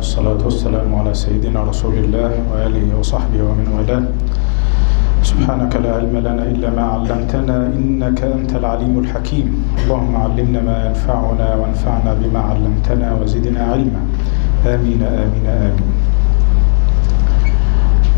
والصلاة والسلام على سيدنا رسول الله وآله وصحبه ومن والاه. سبحانك لا علم لنا إلا ما علمتنا إنك أنت العليم الحكيم. اللهم علمنا ما ينفعنا وانفعنا بما علمتنا وزدنا علما. آمين آمين آمين.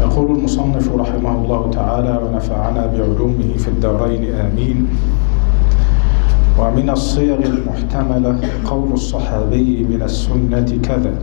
يقول المصنف رحمه الله تعالى ونفعنا بعلومه في الدارين آمين. ومن الصيغ المحتملة قول الصحابي من السنة كذا.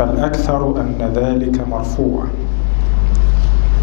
فالأكثر أن ذلك مرفوع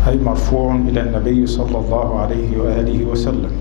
أي مرفوع إلى النبي صلى الله عليه وآله وسلم.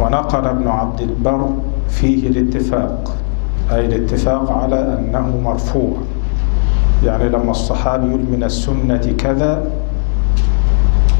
ونقل ابن عبد البر فيه الاتفاق أي الاتفاق على أنه مرفوع. يعني لما الصحابي يقول من السنة كذا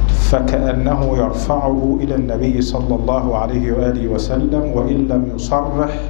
فكأنه يرفعه إلى النبي صلى الله عليه وآله وسلم وإن لم يصرح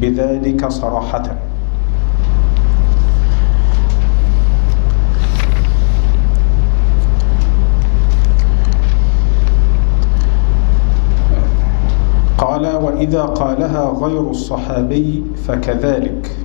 بذلك صراحة. قال وإذا قالها غير الصحابي فكذلك.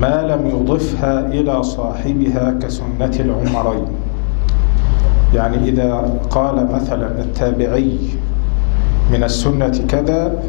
ما لم يضفها إلى صاحبها كسنة العمرين. يعني إذا قال مثلا التابعي من السنة كذا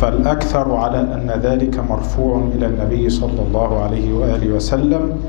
فالأكثر على أن ذلك مرفوع إلى النبي صلى الله عليه وآله وسلم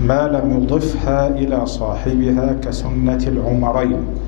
ما لم يضفها إلى صاحبها كسنة العمرين.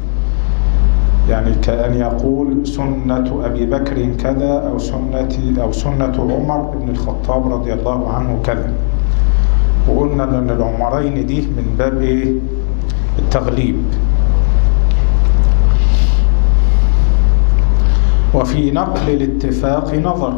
يعني كأن يقول سنة أبي بكر كذا أو سنة أو سنة عمر بن الخطاب رضي الله عنه كذا. وقلنا أن العمرين دي من باب إيه؟ التغليب. وفي نقل الاتفاق نظر.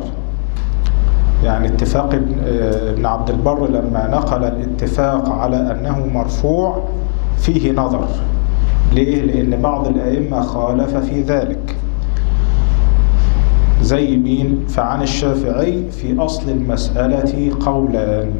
يعني اتفاق ابن عبد البر لما نقل الاتفاق على أنه مرفوع فيه نظر. ليه؟ لأن بعض الأئمة خالف في ذلك. زي مين؟ فعن الشافعي في أصل المسألة قولان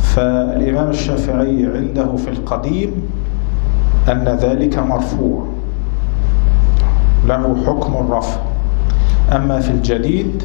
فالإمام الشافعي عنده في القديم أن ذلك مرفوع. له حكم الرفع. أما في الجديد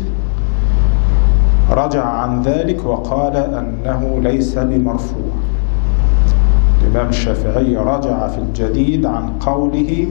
رجع عن ذلك وقال أنه ليس بمرفوع. الإمام الشافعي رجع في الجديد عن قوله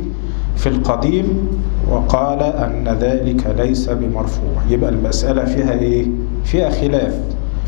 في القديم وقال أن ذلك ليس بمرفوع. يبقى المسألة فيها إيه؟ فيها خلاف.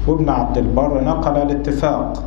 وابن عبد البر نقل الاتفاق.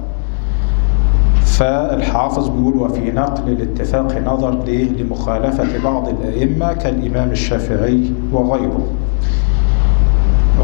فالحافظ بيقول وفي نقل الاتفاق نظر ليه؟ لمخالفة بعض الأئمة كالإمام الشافعي وغيره.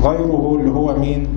غيره اللي هو مين؟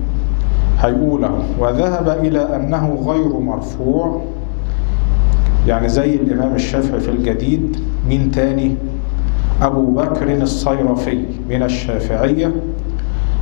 هيقوله وذهب إلى أنه غير مرفوع. يعني زي الإمام الشافعي في الجديد مين تاني؟ أبو بكر الصيرفي من الشافعية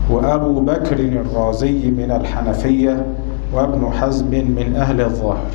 وأبو بكر الرازي من الحنفية وابن حزم من أهل الظاهر.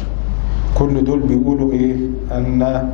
كل دول بيقولوا إيه؟ أن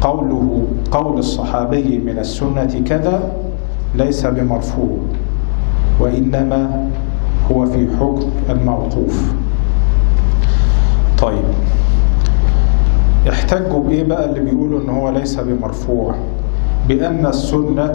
قوله قول الصحابي من السنة كذا ليس بمرفوع وإنما هو في حكم الموقوف. طيب. احتجوا بإيه بقى اللي بيقولوا إن هو ليس بمرفوع؟ بأن السنة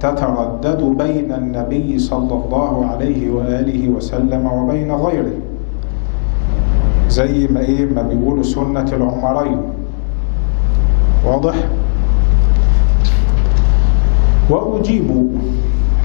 تتردد بين النبي صلى الله عليه وآله وسلم وبين غيره. زي ما إيه ما بيقولوا سنة العمرين. واضح؟ وأجيبوا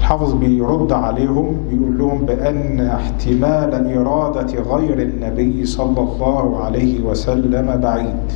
الحافظ بيرد عليهم بيقول لهم بأن احتمال إرادة غير النبي صلى الله عليه وسلم بعيد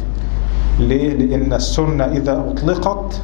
ليه؟ لأن السنة إذا أطلقت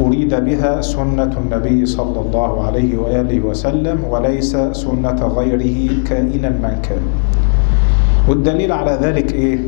أريد بها سنة النبي صلى الله عليه وآله وسلم وليس سنة غيره كائنا من كان والدليل على ذلك إيه؟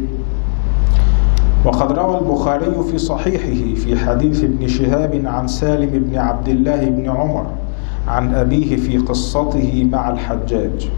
وقد روى البخاري في صحيحه في حديث ابن شهاب عن سالم بن عبد الله بن عمر عن أبيه في قصته مع الحجاج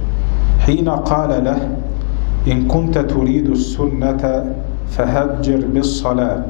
حين قال له إن كنت تريد السنة فهجر بالصلاة.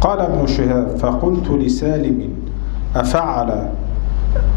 قال ابن شهاب فقلت لسالم أفعل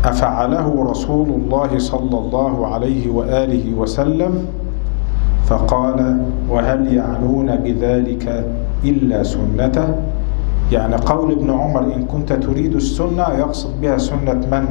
أفعله رسول الله صلى الله عليه وآله وسلم؟ فقال وهل يعنون بذلك إلا سنته؟ يعني قول ابن عمر إن كنت تريد السنة يقصد بها سنة من؟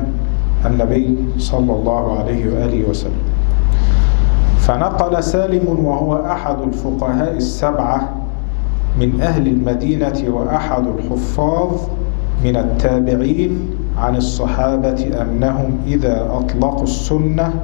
النبي صلى الله عليه وآله وسلم. فنقل سالم وهو أحد الفقهاء السبعة من أهل المدينة وأحد الحفاظ من التابعين عن الصحابة أنهم إذا أطلقوا السنة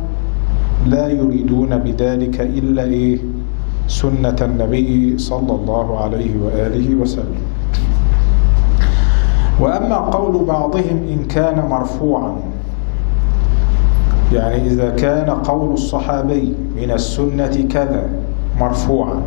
لا يريدون بذلك إلا إيه؟ سنة النبي صلى الله عليه وآله وسلم. وأما قول بعضهم إن كان مرفوعا يعني إذا كان قول الصحابي من السنة كذا مرفوعا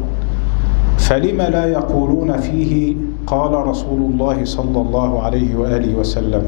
فلم لا يقولون فيه قال رسول الله صلى الله عليه وآله وسلم؟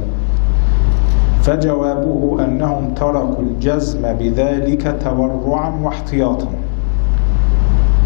فجوابه أنهم تركوا الجزم بذلك تورعا واحتياطا.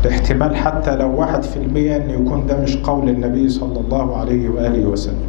الاحتمال حتى لو واحد في المية أن يكون ده مش قول النبي صلى الله عليه وآله وسلم.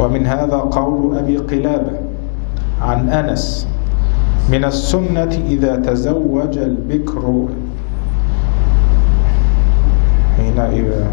ومن هذا قول أبي قلابة عن أنس من السنة إذا تزوج البكر. هنا إذا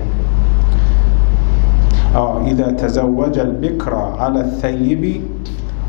آه إذا تزوج البكر على الثيب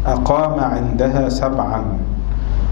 أقام عندها سبعا.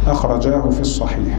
أخرجاه في الصحيح.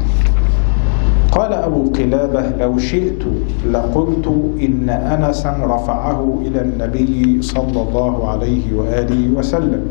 قال أبو قلابة لو شئت لقلت إن أنسا رفعه إلى النبي صلى الله عليه وآله وسلم.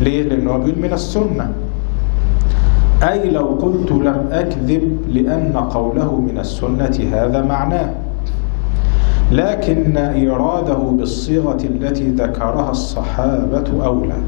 ليه؟ لأنه بيقول من السنة. أي لو قلت لم أكذب لأن قوله من السنة هذا معناه. لكن إراده بالصيغة التي ذكرها الصحابة أولى.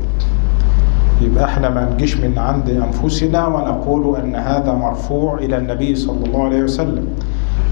يبقى إحنا ما نجيش من عند أنفسنا ونقول أن هذا مرفوع إلى النبي صلى الله عليه وسلم.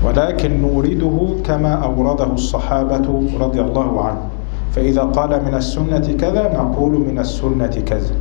ولكن نورده كما أورده الصحابة رضي الله عنهم فإذا قال من السنة كذا نقول من السنة كذا.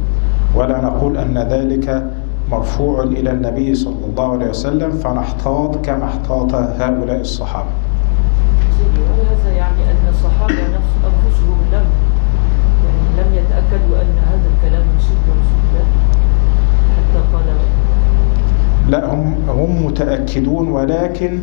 ولا نقول أن ذلك مرفوع إلى النبي صلى الله عليه وسلم فنحتاط كما احتاط هؤلاء هذا يعني أن الصحابة نفس أنفسهم لم لم يتأكدوا أن هذا الكلام من سنة رسول الله حتى قال لا هم هم متأكدون ولكن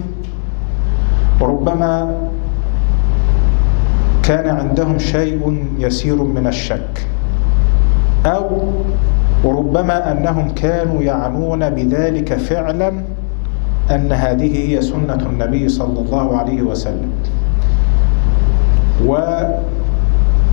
ربما كان عندهم شيء يسير من الشك أو وربما أنهم كانوا يعنون بذلك فعلا أن هذه هي سنة النبي صلى الله عليه وسلم.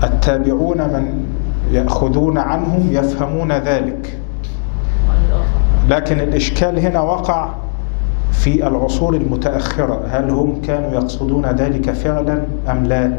والتابعون من يأخذون عنهم يفهمون ذلك. لكن الإشكال هنا وقع في العصور المتأخرة. هل هم كانوا يقصدون ذلك فعلا أم لا؟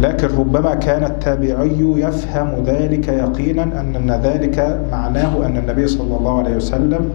لكن ربما كان التابعي يفهم ذلك يقينا أن ذلك معناه أن النبي صلى الله عليه وسلم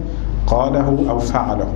قاله أو فعله.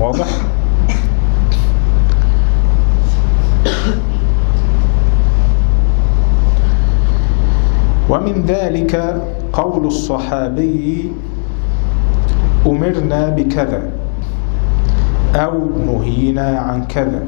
واضح؟ ومن ذلك قول الصحابي أمرنا بكذا أو نهينا عن كذا.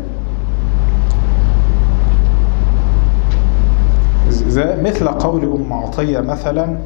مثل قول أم عطية مثلا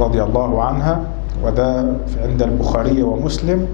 رضي الله عنها وده عند البخاري ومسلم.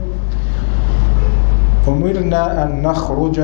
أمرنا أن نخرج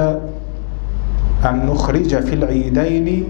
أن نخرج في العيدين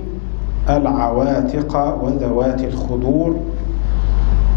العواتق وذوات الخدور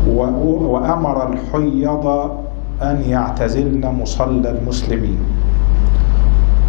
وأمر الحيض أن يعتزلن مصلى المسلمين.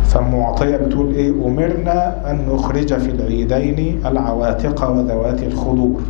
فمعطية بتقول إيه؟ أمرنا أن نخرج في العيدين العواتق وذوات الخدور.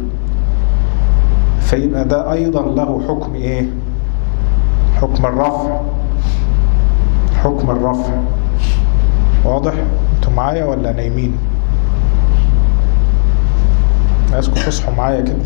فيبقى ده أيضا له حكم إيه؟ حكم الرفع. حكم الرفع. واضح؟ أنتوا معايا ولا نايمين؟ عايزكم تصحوا معايا كده.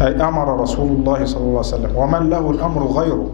أي أمر رسول الله صلى الله عليه وسلم. ومن له الأمر غيره.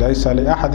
ليس لأحد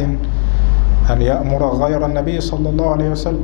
أن يأمر غير النبي صلى الله عليه وسلم.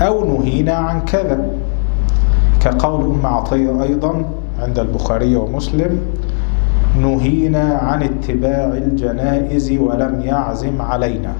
أو نهينا عن كذا. كقول أم عطية أيضا عند البخاري ومسلم نهينا عن اتباع الجنائز ولم يعزم علينا.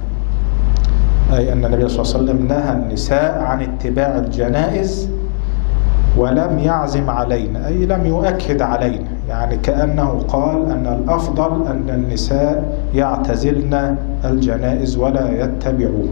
أي أن النبي صلى الله عليه وسلم نهى النساء عن اتباع الجنائز ولم يعزم علينا أي لم يؤكد علينا يعني كأنه قال أن الأفضل أن النساء يعتزلن الجنائز ولا يتبعون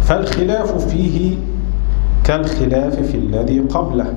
فالخلاف فيه كالخلاف في الذي قبله.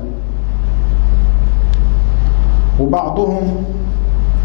وبعضهم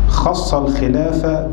خص الخلاف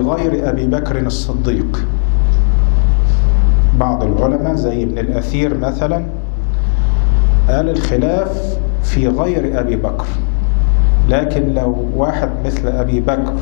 بغير أبي بكر الصديق. بعض العلماء زي ابن الأثير مثلا قال الخلاف في غير أبي بكر. لكن لو واحد مثل أبي بكر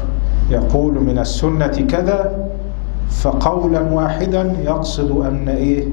يقول من السنة كذا فقولا واحدا يقصد أن إيه؟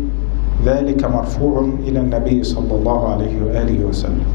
ذلك مرفوع إلى النبي صلى الله عليه وآله وسلم.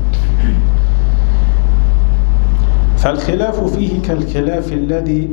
فالخلاف فيه كالخلاف الذي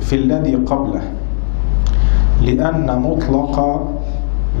في الذي قبله. لأن مطلق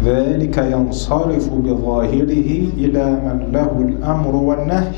ذلك ينصرف بظاهره إلى من له الأمر والنهي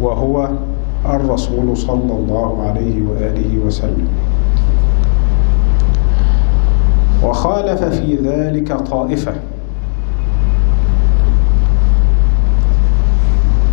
وهو الرسول صلى الله عليه وآله وسلم. وخالف في ذلك طائفة.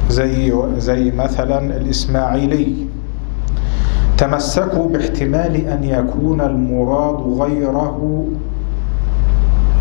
زي زي مثلا الإسماعيلي. تمسكوا باحتمال أن يكون المراد غيره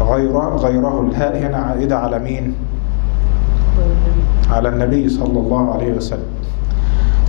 غير غيره. الهاء هنا عائدة على مين؟ على النبي صلى الله عليه وسلم.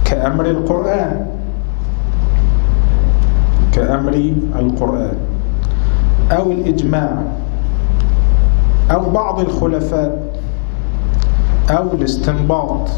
كأمر القرآن. كأمر القرآن. أو الإجماع. أو بعض الخلفاء. أو الاستنباط.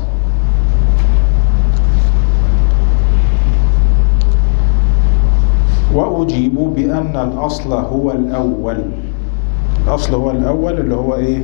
وأجيب بأن الأصل هو الأول. الأصل هو الأول اللي هو إيه؟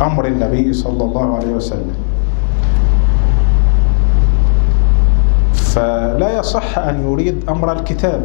أمر النبي صلى الله عليه وسلم. فلا يصح أن يريد أمر الكتاب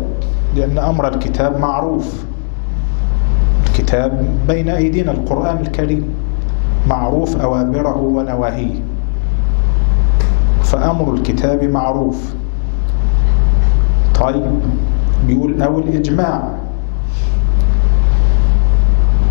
لأن أمر الكتاب معروف. الكتاب بين أيدينا القرآن الكريم معروف أوامره ونواهيه. فأمر الكتاب معروف. طيب بيقول أو الإجماع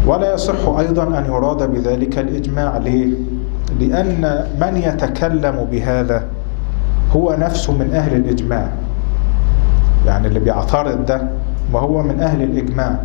ولا يصح أيضا أن يراد بذلك الإجماع ليه؟ لأن من يتكلم بهذا هو نفسه من أهل الإجماع يعني اللي بيعترض ده ما هو من أهل الإجماع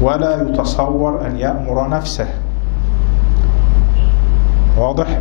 ولا يتصور أن يأمر نفسه واضح؟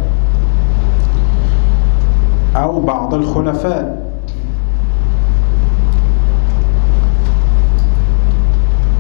أو بعض الخلفاء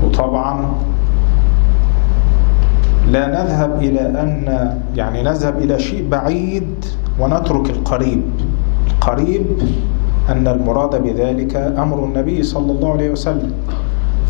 وطبعا لا نذهب إلى أن يعني نذهب إلى شيء بعيد ونترك القريب. القريب أن المراد بذلك أمر النبي صلى الله عليه وسلم.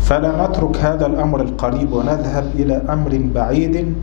فلا نترك هذا الأمر القريب ونذهب إلى أمر بعيد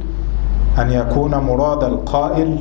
أن يكون مراد القائل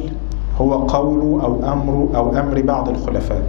هو قول أو أمر أو أمر بعض الخلفاء.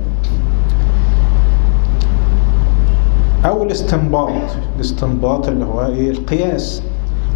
أو الاستنباط. الاستنباط اللي هو إيه؟ القياس.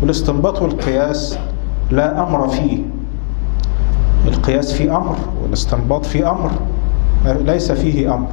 والاستنباط والقياس لا أمر فيه. القياس فيه أمر والاستنباط فيه أمر. ليس فيه أمر.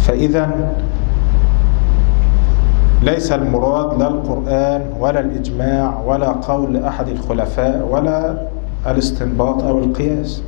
فإذا ليس المراد لا القرآن ولا الإجماع ولا قول أحد الخلفاء ولا الاستنباط أو القياس.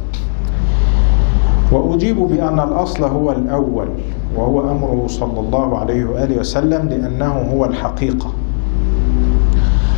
وأجيب بأن الأصل هو الأول. وهو أمره صلى الله عليه وآله وسلم لأنه هو الحقيقة.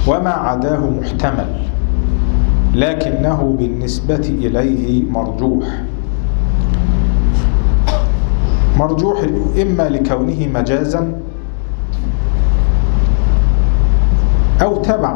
وما عداه محتمل لكنه بالنسبة إليه مرجوح. مرجوح إما لكونه مجازا أو تبع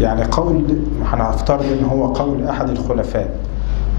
يعني قول هنفترض إن هو قول أحد الخلفاء.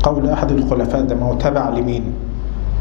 قول أحد الخلفاء ده ما هو تبع لمين؟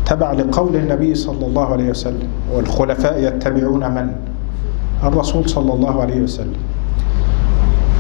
تبع لقول النبي صلى الله عليه وسلم والخلفاء يتبعون من؟ الرسول صلى الله عليه وسلم.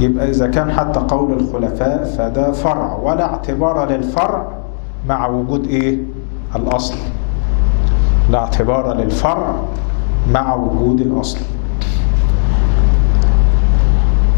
يبقى إذا كان حتى قول الخلفاء فده فرع ولا اعتبار للفرع مع وجود إيه؟ الأصل. لا اعتبار للفرع مع وجود الأصل.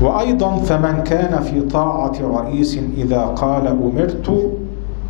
وأيضا فمن كان في طاعة رئيس إذا قال أمرت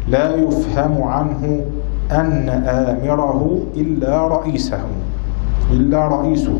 لا يفهم عنه أن آمره إلا رئيسه إلا رئيسه.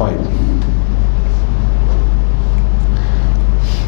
طيب.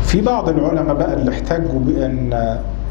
في بعض العلماء بقى اللي احتجوا بأن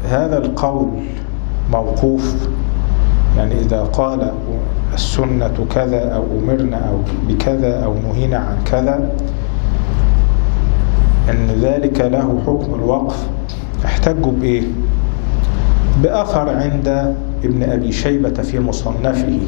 هذا القول موقوف يعني إذا قال السنة كذا أو أمرنا أو بكذا أو نهينا عن كذا أن ذلك له حكم الوقف. أحتجوا بإيه؟ بأثر عند ابن أبي شيبة في مصنفه.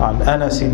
عن أنس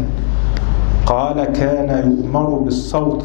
قال كان يؤمر بالصوت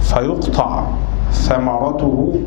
فيقطع ثمرته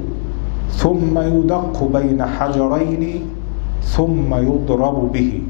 ثم يدق بين حجرين ثم يضرب به.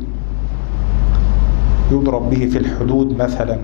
يضرب به في الحدود مثلا.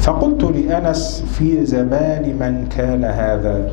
فقلت لأنس في زمان من كان هذا؟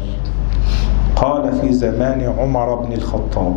قال في زمان عمر بن الخطاب.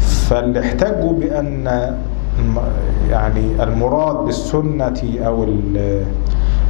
فاللي احتجوا بأن يعني المراد بالسنة أو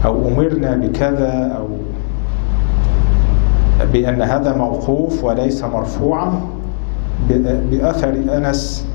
أو أمرنا بكذا أو بأن هذا موقوف وليس مرفوعا بأثر أنس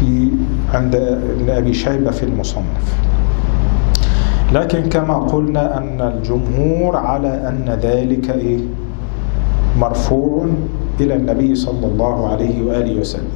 في عند ابن أبي شيبة في المصنف. لكن كما قلنا أن الجمهور على أن ذلك إيه؟ مرفوع إلى النبي صلى الله عليه وآله وسلم.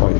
طيب.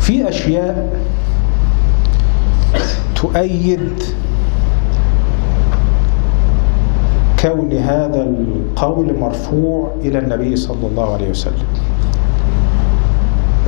في أشياء تؤيد كون هذا القول مرفوع إلى النبي صلى الله عليه وسلم.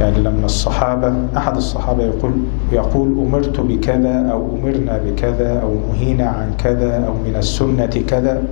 يعني لما الصحابة أحد الصحابة يقول يقول أمرت بكذا أو أمرنا بكذا أو نهينا عن كذا أو من السنة كذا.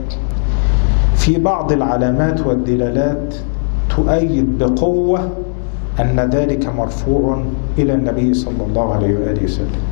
في بعض العلامات والدلالات تؤيد بقوة أن ذلك مرفوع إلى النبي صلى الله عليه وآله وسلم.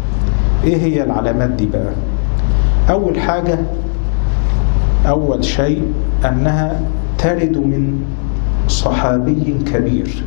إيه هي العلامات دي بقى؟ أول حاجة أول شيء أنها ترد من صحابي كبير.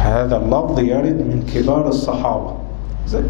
هذا اللفظ يرد من كبار الصحابة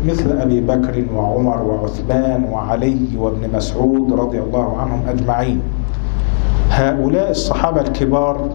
مثل أبي بكر وعمر وعثمان وعلي وابن مسعود رضي الله عنهم أجمعين. هؤلاء الصحابة الكبار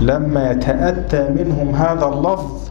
لما يتأتى منهم هذا اللفظ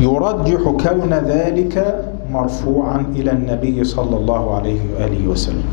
يرجح كون ذلك مرفوعا إلى النبي صلى الله عليه وآله وسلم.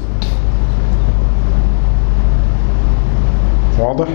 واضح؟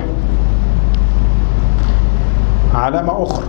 علامة أخرى.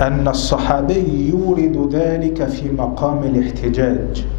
أن الصحابي يورد ذلك في مقام الاحتجاج.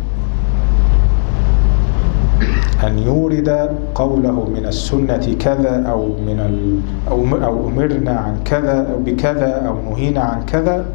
أن يورد قوله من السنة كذا أو من ال أو أو أمرنا عن كذا أو بكذا أو نهينا عن كذا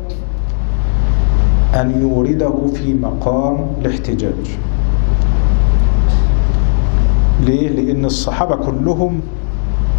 أن يورده في مقام الاحتجاج. ليه؟ لأن الصحابة كلهم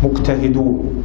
مجتهدون.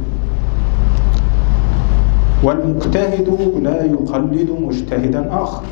والمجتهد لا يقلد مجتهدا آخر.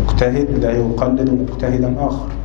مجتهد لا يقلد مجتهدا آخر.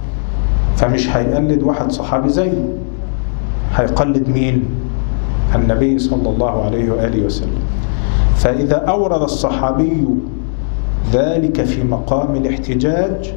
فمش هيقلد واحد صحابي زيه. هيقلد مين؟ النبي صلى الله عليه وآله وسلم. فإذا أورد الصحابي ذلك في مقام الاحتجاج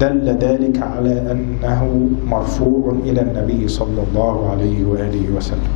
دل ذلك على أنه مرفوع إلى النبي صلى الله عليه وآله وسلم.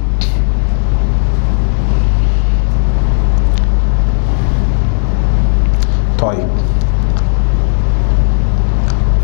طيب.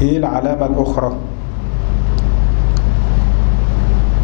إيه العلامة الأخرى؟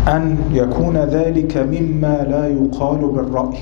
أن يكون ذلك مما لا يقال بالرأي.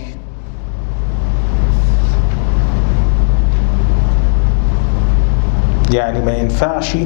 يعني ما ينفعش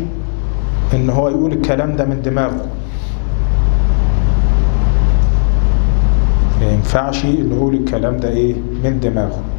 إن هو يقول الكلام ده من دماغه. ما ينفعش يقول الكلام ده إيه؟ من دماغه.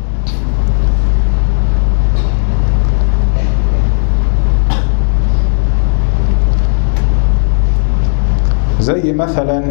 زي مثلا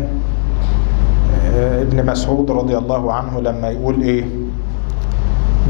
ابن مسعود رضي الله عنه لما يقول إيه؟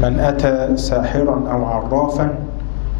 من أتى ساحرا أو عرافا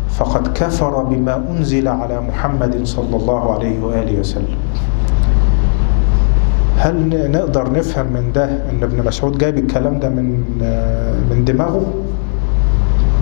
فقد كفر بما أنزل على محمد صلى الله عليه وآله وسلم. هل نقدر نفهم من ده إن ابن مسعود جايب الكلام ده من من دماغه؟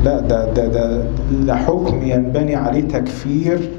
لا ده ده ده حكم ينبني عليه تكفير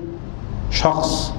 شخص.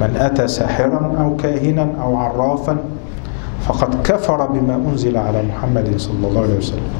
من أتى ساحرا أو كاهنا أو عرافا فقد كفر بما أنزل على محمد صلى الله عليه وسلم.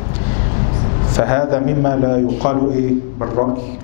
فهذا مما لا يقال إيه بالرأي.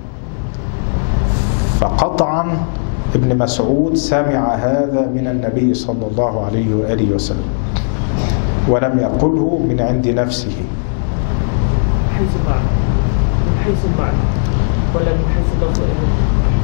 فقطعا ابن مسعود سمع هذا من النبي صلى الله عليه وآله وسلم ولم يقله من عند نفسه. من حيث المعنى ولا من حيث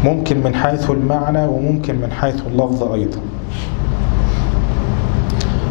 ممكن من حيث المعنى وممكن من حيث اللفظ أيضا.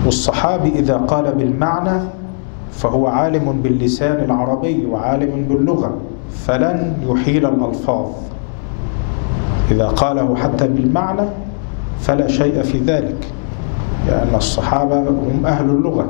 والصحابي إذا قال بالمعنى فهو عالم باللسان العربي وعالم باللغة فلن يحيل الألفاظ. إذا قاله حتى بالمعنى فلا شيء في ذلك لأن الصحابة هم أهل اللغة.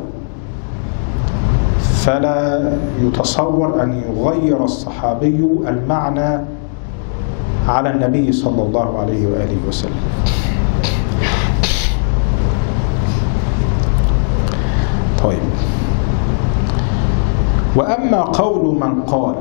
فلا يتصور أن يغير الصحابي المعنى على النبي صلى الله عليه وآله وسلم. طيب. وأما قول من قال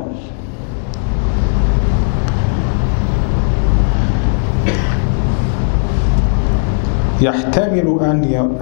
يحتمل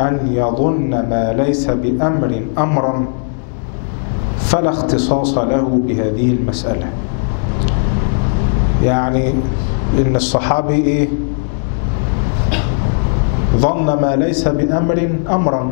أن يظن ما ليس بأمر أمرا فلا اختصاص له بهذه المسألة. يعني إن الصحابي إيه؟ ظن ما ليس بأمر أمرا.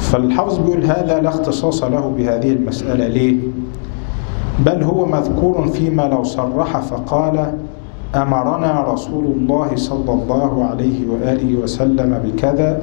فالحافظ بيقول هذا لا اختصاص له بهذه المسألة. ليه؟ بل هو مذكور فيما لو صرح فقال أمرنا رسول الله صلى الله عليه وآله وسلم بكذا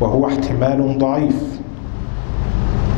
وهو احتمال ضعيف.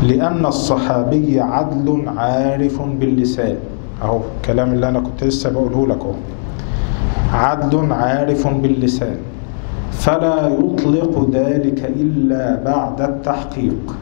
لأن الصحابي عدل عارف باللسان. أهو الكلام اللي أنا كنت لسه بقوله لك أهو عدل عارف باللسان فلا يطلق ذلك إلا بعد التحقيق.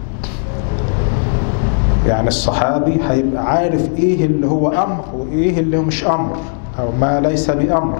يعني الصحابي هيبقى عارف إيه اللي هو أمر وإيه اللي مش أمر أو ما ليس بأمر.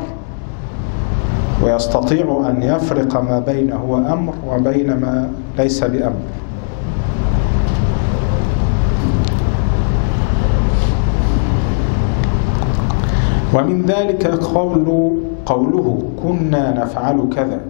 ويستطيع أن يفرق ما بين هو أمر وبين ما ليس بأمر. ومن ذلك قول قوله كنا نفعل كذا.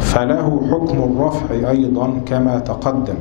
فله حكم الرفع أيضا كما تقدم.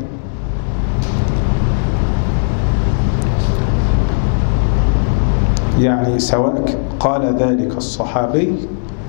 يعني سواء قال ذلك الصحابي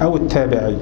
أو التابعي.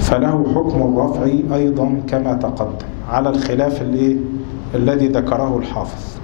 فله حكم الرفع أيضا كما تقدم. على الخلاف؟ الذي ذكره الحافظ.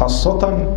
خاصة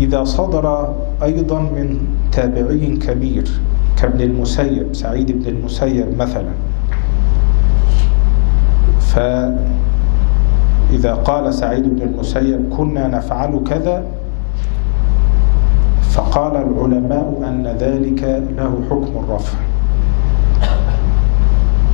إذا صدر أيضا من تابعي كبير كابن المسيب سعيد بن المسيب مثلا. فإذا قال سعيد بن المسيب كنا نفعل كذا فقال العلماء أن ذلك له حكم الرفع.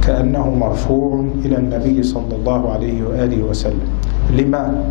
كأنه مرفوع إلى النبي صلى الله عليه وآله وسلم. لما؟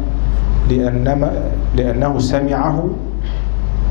لأنما لأنه سمعه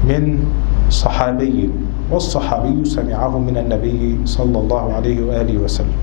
من صحابي والصحابي سمعه من النبي صلى الله عليه وآله وسلم.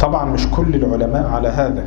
طبعا مش كل العلماء على هذا.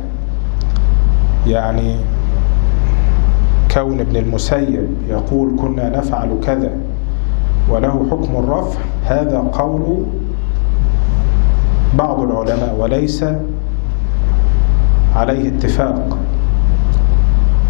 يعني كون ابن المسيب يقول كنا نفعل كذا وله حكم الرفع. هذا قول بعض العلماء وليس عليه اتفاق.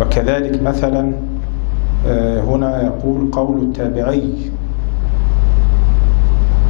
وكذلك مثلا هنا يقول قول التابعي.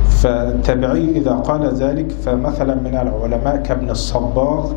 فالتابعي إذا قال ذلك فمثلا من العلماء كابن الصباغ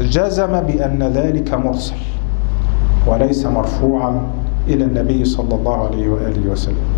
جزم بأن ذلك مرسل وليس مرفوعا إلى النبي صلى الله عليه وآله وسلم.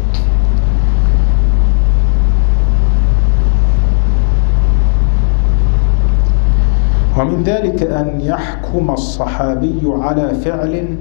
ومن ذلك أن يحكم الصحابي على فعل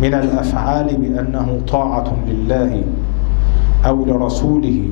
من الأفعال بأنه طاعة لله أو لرسوله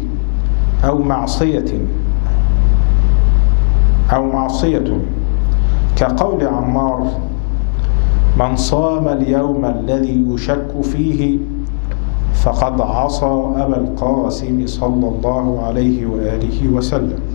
أو معصية أو معصية. كقول عمار من صام اليوم الذي يشك فيه فقد عصى أبا القاسم صلى الله عليه وآله وسلم.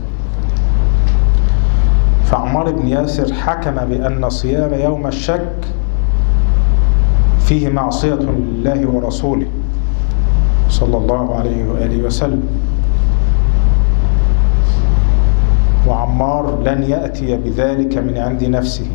فعمار بن ياسر حكم بأن صيام يوم الشك فيه معصية لله ورسوله صلى الله عليه وآله وسلم. وعمار لن يأتي بذلك من عند نفسه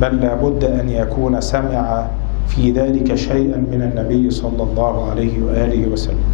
بل لابد أن يكون سمع في ذلك شيئا من النبي صلى الله عليه وآله وسلم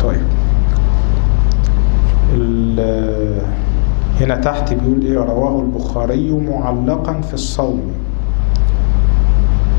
طيب هنا تحت بيقول إيه؟ رواه البخاري معلقا في الصوم.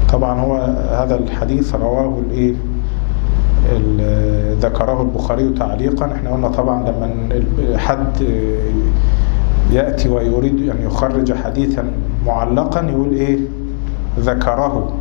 طبعا هو هذا الحديث رواه الإيه؟ ذكره البخاري تعليقا. إحنا قلنا طبعا لما حد يأتي ويريد أن يخرج حديثا معلقا يقول إيه؟ ذكره.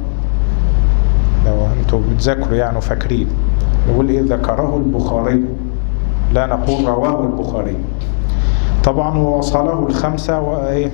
لو أنتم بتذاكروا يعني فاكرين نقول إيه؟ ذكره البخاري. لا نقول رواه البخاري. طبعا ووصله الخمسة وإيه؟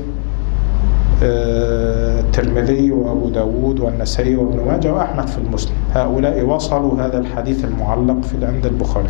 الترمذي وأبو داود والنسائي وابن ماجه وأحمد في المسلم هؤلاء وصلوا هذا الحديث المعلق في عند البخاري.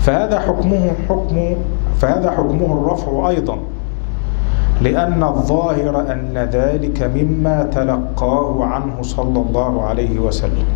فهذا حكمه حكم فهذا حكمه الرفع أيضا. لأن الظاهر أن ذلك مما تلقاه عنه صلى الله عليه وسلم.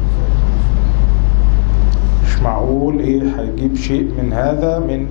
معقول إيه هيجيب شيء من هذا من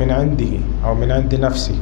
من عنده أو من عند نفسه.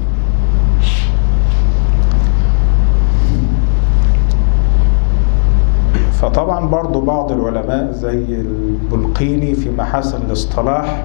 فطبعا برضو بعض العلماء زي البلقيني في محاسن الاصطلاح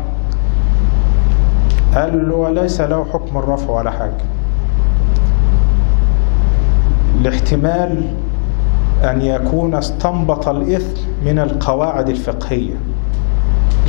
قال ليس له حكم الرفع ولا حاجة. الاحتمال أن يكون استنبط الإثم من القواعد الفقهية.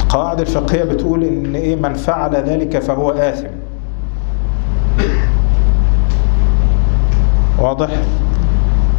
القواعد الفقهية بتقول إن إيه من فعل ذلك فهو آثم. واضح؟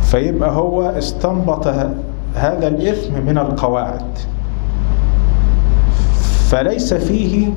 فيبقى هو استنبط هذا الإثم من القواعد. فليس فيه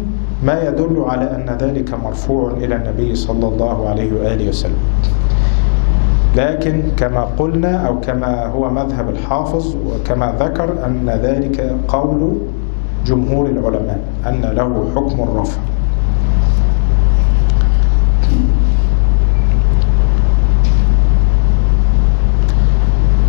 ما يدل على أن ذلك مرفوع إلى النبي صلى الله عليه وآله وسلم. لكن كما قلنا أو كما هو مذهب الحافظ وكما ذكر أن ذلك قول جمهور العلماء أن له حكم الرفع.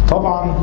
طبعا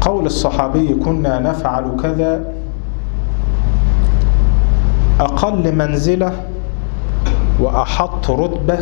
قول الصحابي كنا نفعل كذا أقل منزلة وأحط رتبة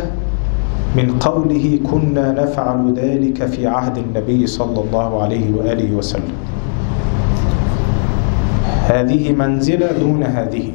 من قوله كنا نفعل ذلك في عهد النبي صلى الله عليه وآله وسلم. هذه منزلة دون هذه.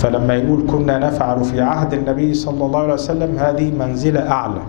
فلما يقول كنا نفعل في عهد النبي صلى الله عليه وسلم هذه منزلة أعلى.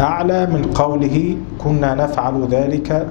أعلى من قوله كنا نفعل ذلك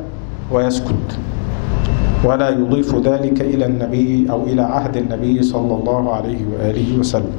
ويسكت. ولا يضيف ذلك إلى النبي أو إلى عهد النبي صلى الله عليه وآله وسلم.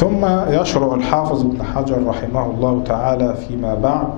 ثم يشرع الحافظ ابن حجر رحمه الله تعالى فيما بعد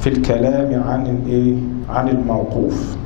في الكلام عن الايه؟ عن الموقوف.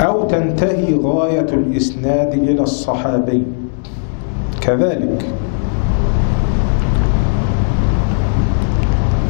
أو تنتهي غاية الإسناد إلى الصحابي. كذلك.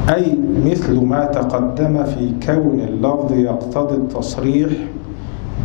أي مثل ما تقدم في كون اللفظ يقتضي التصريح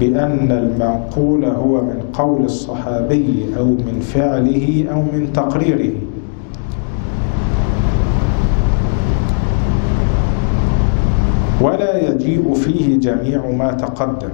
بأن المنقول هو من قول الصحابي أو من فعله أو من تقريره. ولا يجيء فيه جميع ما تقدم.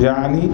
يعني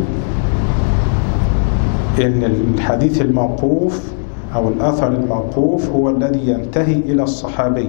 إن الحديث الموقوف أو الأثر الموقوف هو الذي ينتهي إلى الصحابي.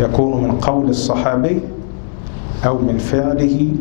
يكون من قول الصحابي أو من فعله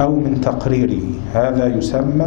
أو من تقريره. هذا يسمى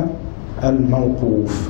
الموقوف.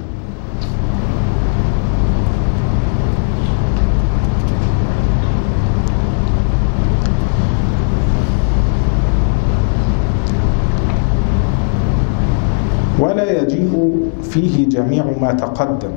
ولا يجيء فيه جميع ما تقدم.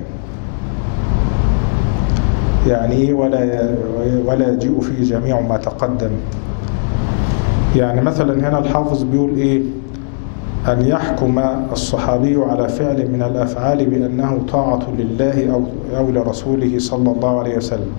يعني ولا ولا يجيء فيه جميع ما تقدم؟ يعني مثلا هنا الحافظ بيقول إيه؟ أن يحكم الصحابي على فعل من الأفعال بأنه طاعة لله أو, أو لرسوله صلى الله عليه وسلم.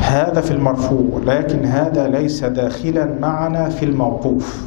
هذا في المرفوع لكن هذا ليس داخلا معنا في الموقوف.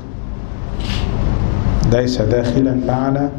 ليس داخلا معنا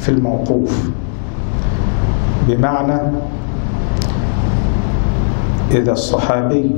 في الموقوف. بمعنى إذا الصحابي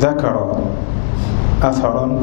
ذكر أثرا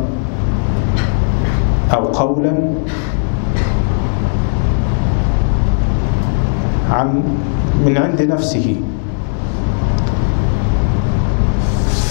أو قولا عن من عند نفسه.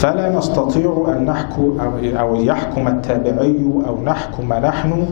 فلا نستطيع أن نحكم أو يحكم التابعي أو نحكم نحن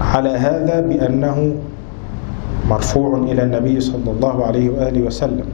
على هذا بأنه مرفوع إلى النبي صلى الله عليه وآله وسلم.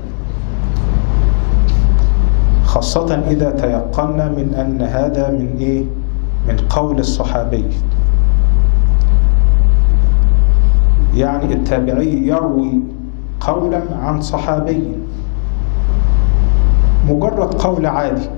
خاصة إذا تيقنا من أن هذا من إيه؟ من قول الصحابي. يعني التابعي يروي قولا عن صحابي. مجرد قول عادي.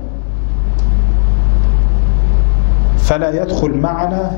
فلا يدخل معنا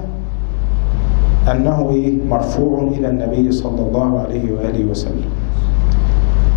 أنه إيه؟ مرفوع إلى النبي صلى الله عليه وآله وسلم.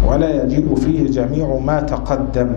ولا يجيء فيه جميع ما تقدم.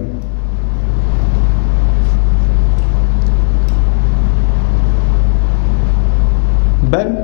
بل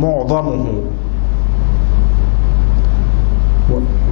معظمه.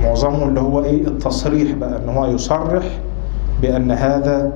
معظمه اللي هو إيه؟ التصريح بقى إن هو يصرح بأن هذا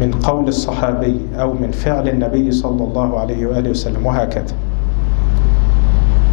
من قول الصحابي أو من فعل النبي صلى الله عليه وآله وسلم وهكذا.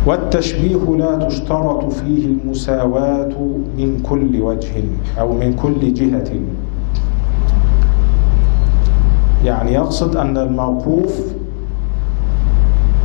والتشبيه لا تشترط فيه المساواة من كل وجه أو من كل جهة. يعني يقصد أن الموقوف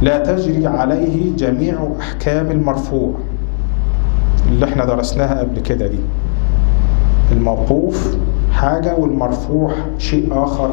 لا تجري عليه جميع أحكام المرفوع. اللي إحنا درسناها قبل كده دي. الموقوف حاجة والمرفوع شيء آخر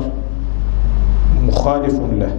مخالف له.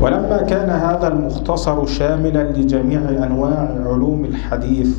ولما كان هذا المختصر شاملا لجميع أنواع علوم الحديث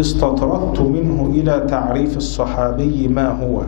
استطردت منه إلى تعريف الصحابي ما هو.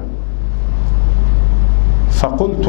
فقلت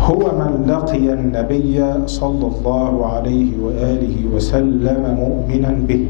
هو من لقي النبي صلى الله عليه وآله وسلم مؤمنا به.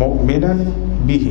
مؤمنا به.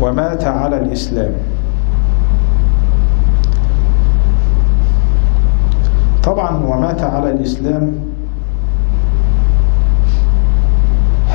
ومات على الإسلام. طبعا ومات على الإسلام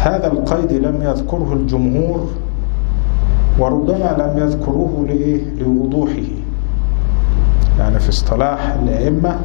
هذا القيد لم يذكره الجمهور وربما لم يذكروه لإيه؟ لوضوحه. يعني في اصطلاح الأئمة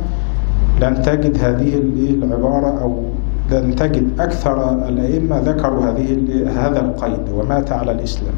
لن تجد هذه العبارة أو لن تجد أكثر الأئمة ذكروا هذه هذا القيد ومات على الإسلام.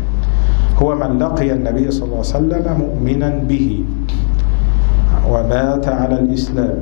هو من لقي النبي صلى الله عليه وسلم مؤمنا به ومات على الإسلام.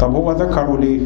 طب هو ذكره ليه؟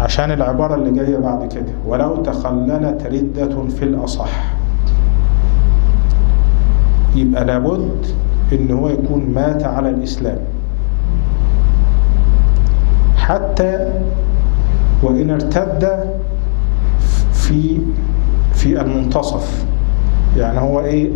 عشان العبارة اللي جاية بعد كده. ولو تخللت ردة في الأصح. يبقى لابد إن هو يكون مات على الإسلام. حتى وإن ارتد في في المنتصف. يعني هو إيه؟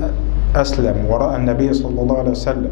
أسلم وراء النبي صلى الله عليه وسلم.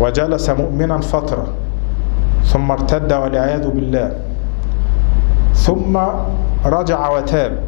وجلس مؤمنا فترة ثم ارتد والعياذ بالله. ثم رجع وتاب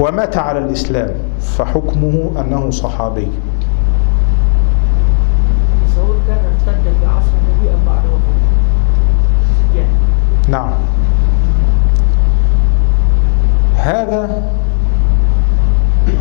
ومات على الإسلام فحكمه أنه صحابي. يعني. نعم. هذا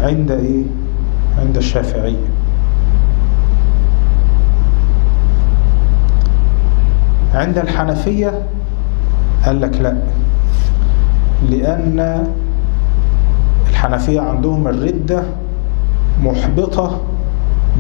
عند إيه؟ عند الشافعية عند الحنفية قال لك لا. لأن الحنفية عندهم الردة محبطة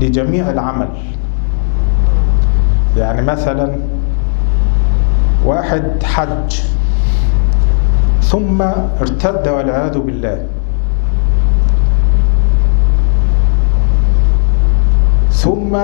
لجميع العمل. يعني مثلا واحد حج ثم ارتد والعياذ بالله. ثم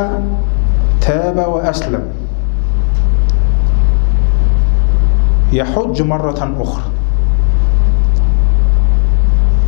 تاب وأسلم. يحج مرة أخرى.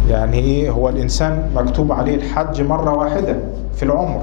يعني إيه؟ هو الإنسان مكتوب عليه الحج مرة واحدة في العمر.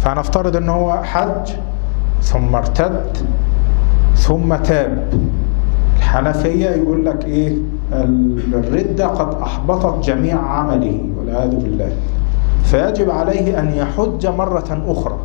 فهنفترض أنه هو حج ثم ارتد ثم تاب. الحنفية يقول لك إيه؟ الردة قد أحبطت جميع عمله والعياذ بالله. فيجب عليه أن يحج مرة أخرى.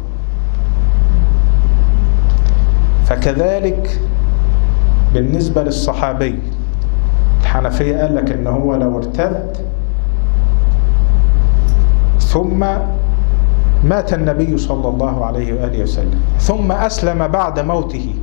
فكذلك بالنسبة للصحابي. الحنفية قال لك إن هو لو ارتد ثم مات النبي صلى الله عليه وآله وسلم. ثم أسلم بعد موته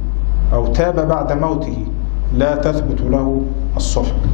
أو تاب بعد موته. لا تثبت له الصحبة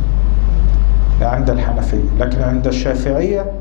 عند الحنفية. لكن عند الشافعية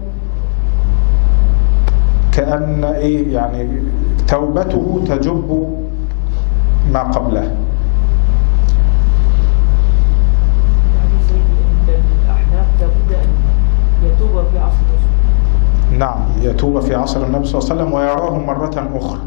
كأن إيه يعني توبته تجب ما قبله يعني زي الأحناف لابد أن يتوب في عصر الرسول. نعم يتوب في عصر النبي صلى الله عليه وسلم ويراه مرة أخرى.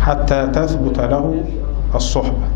حتى تثبت له الصحبة.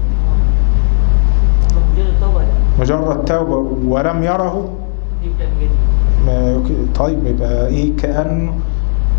مجرد توبة ولم يره؟ طيب يبقى إيه؟ كأنه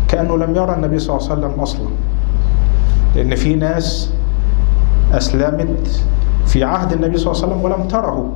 كأنه لم يرى النبي صلى الله عليه وسلم أصلا. لأن في ناس أسلمت في عهد النبي صلى الله عليه وسلم ولم تره.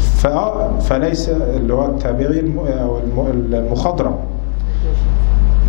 كبير ف- فليس اللي هو التابعي أو الم- المخضرم.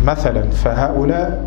مثلا فهؤلاء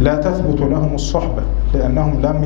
لا تثبت لهم الصحبة لأنهم لم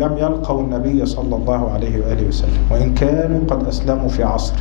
لم يلقوا النبي صلى الله عليه وآله وسلم وإن كانوا قد أسلموا في عصره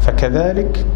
فكذلك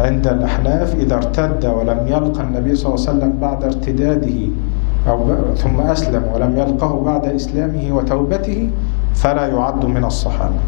عند الأحناف إذا ارتد ولم يلقى النبي صلى الله عليه وسلم بعد ارتداده أو ثم أسلم ولم يلقه بعد إسلامه وتوبته فلا يعد من الصحابة.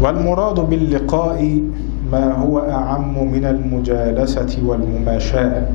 والمراد باللقاء ما هو أعم من المجالسة والمماشاة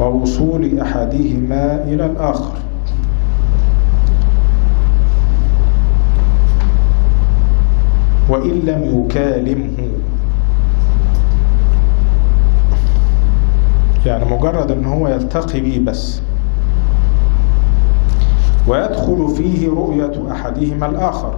ووصول أحدهما إلى الآخر. وإن لم يكالمه. يعني مجرد أن هو يلتقي به بس. ويدخل فيه رؤية أحدهما الآخر.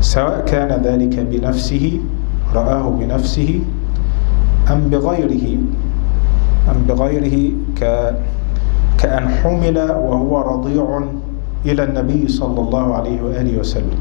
سواء كان ذلك بنفسه رآه بنفسه أم بغيره أم بغيره ك كأن حمل وهو رضيع إلى النبي صلى الله عليه وآله وسلم.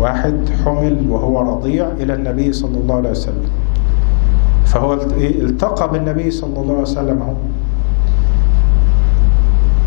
واحد حمل وهو رضيع إلى النبي صلى الله عليه وسلم. فهو التقى بالنبي صلى الله عليه وسلم هو.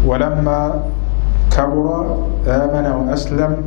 ولما كبر آمن وأسلم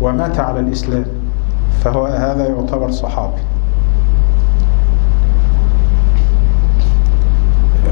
ومات على الإسلام فهو هذا يعتبر صحابي.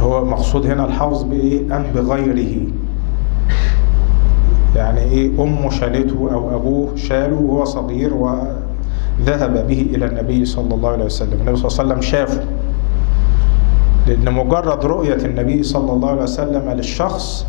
هو مقصود هنا الحفظ بإيه؟ أم بغيره. يعني إيه أمه شالته أو أبوه شاله وهو صغير وذهب به إلى النبي صلى الله عليه وسلم. النبي صلى الله عليه وسلم شافه. لأن مجرد رؤية النبي صلى الله عليه وسلم للشخص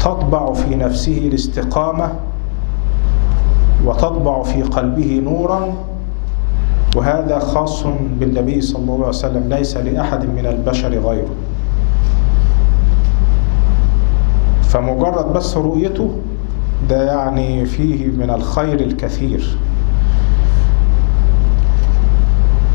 تطبع في نفسه الاستقامة وتطبع في قلبه نورا وهذا خاص بالنبي صلى الله عليه وسلم ليس لأحد من البشر غيره. فمجرد بس رؤيته ده يعني فيه من الخير الكثير.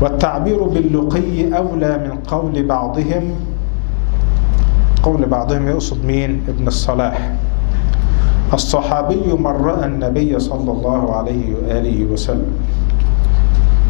والتعبير باللقي أولى من قول بعضهم. قول بعضهم يقصد مين؟ ابن الصلاح. الصحابي من رأى النبي صلى الله عليه وآله وسلم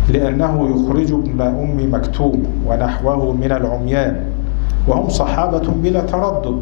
لأنه يخرج ابن أم مكتوم ونحوه من العميان وهم صحابة بلا تردد.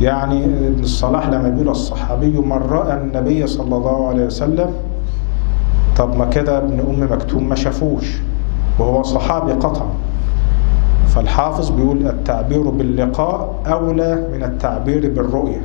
يعني ابن الصلاح لما يقول الصحابي من رأى النبي صلى الله عليه وسلم طب ما كده ابن أم مكتوم ما شافوش وهو صحابي قطعا. فالحافظ بيقول التعبير باللقاء أولى من التعبير بالرؤية.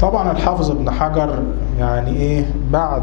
طبعا الحافظ ابن حجر يعني إيه بعد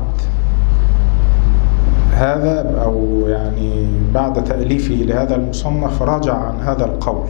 هذا أو يعني بعد تأليفه لهذا المصنف رجع عن هذا القول.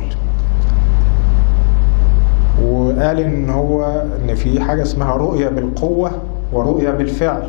وقال إن هو إن في حاجة اسمها رؤية بالقوة ورؤية بالفعل.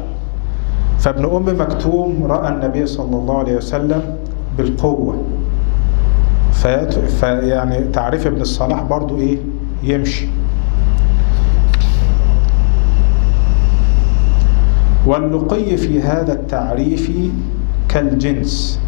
فابن أم مكتوم رأى النبي صلى الله عليه وسلم بالقوة. فيت... فيعني تعريف ابن الصلاح برضو إيه؟ يمشي. واللقي في هذا التعريف كالجنس.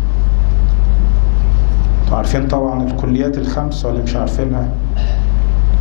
عارفين طبعا الكليات الخمس ولا مش عارفينها؟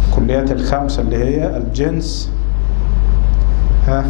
الكليات الخمسة اللي هي الجنس. ها؟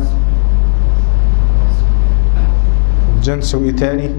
الجنس وإيه تاني؟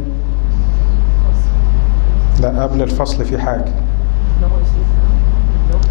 لا قبل الفصل في حاجة.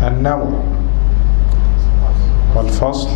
النوع. والفصل؟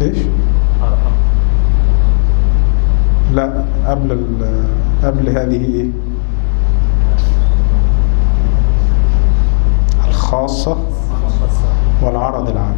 إيش لا قبل قبل هذه إيه؟ الخاصة والعرض العام.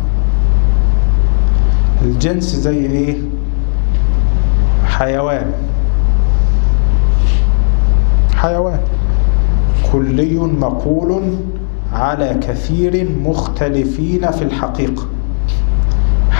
الجنس زي إيه؟ حيوان. حيوان. كلي مقول على كثير مختلفين في الحقيقة.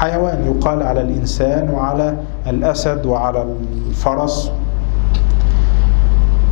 حيوان يقال على الإنسان وعلى الأسد وعلى الفرس.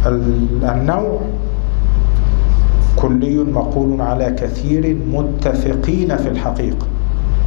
النوع كلي مقول على كثير متفقين في الحقيقة.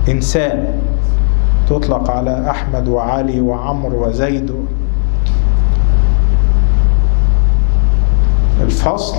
إنسان تطلق على أحمد وعلي وعمر وزيد. الفصل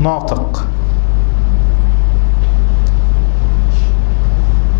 ناطق.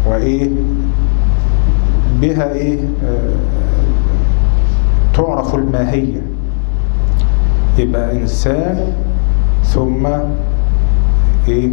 وإيه؟ بها إيه؟ آه تعرف الماهية. يبقى إنسان ثم إيه؟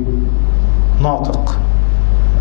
ناطق.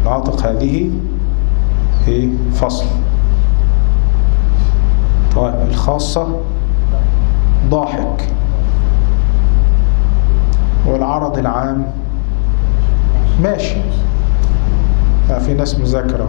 ناطق هذه إيه؟ فصل. طيب الخاصة ضاحك. والعرض العام ماشي. في ناس مذاكرة.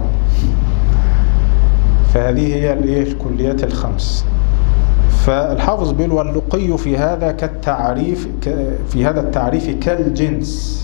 فهذه هي الإيه؟ الكليات الخمس. فالحافظ بيقول واللقي في هذا كالتعريف في هذا التعريف كالجنس.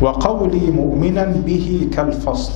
وقولي مؤمنا به كالفصل.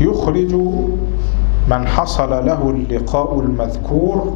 يخرج من حصل له اللقاء المذكور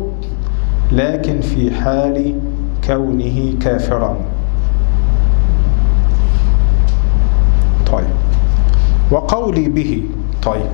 لكن في حال كونه كافرا. طيب. وقولي به. طيب.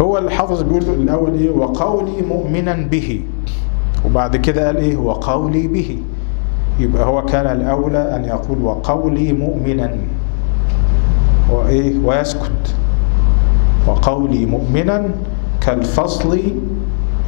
هو الحافظ بيقول الأول إيه؟ وقولي مؤمنا به. وبعد كده قال إيه؟ وقولي به. يبقى هو كان الأولى أن يقول وقولي مؤمنا. وإيه؟ ويسكت. وقولي مؤمنا. كالفصل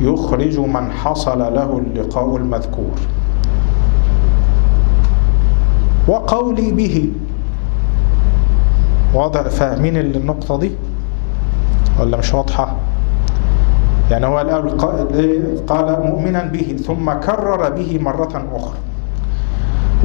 يخرج من حصل له اللقاء المذكور. وقولي به. واضح؟ فاهمين النقطة دي؟ ولا مش واضحة؟ يعني هو الأول قال مؤمنا به ثم كرر به مرة أخرى.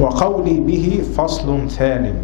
وقولي به فصل ثان.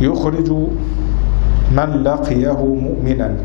يخرج من لقيه مؤمنا.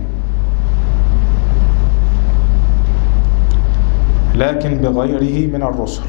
لكن بغيره من الرسل.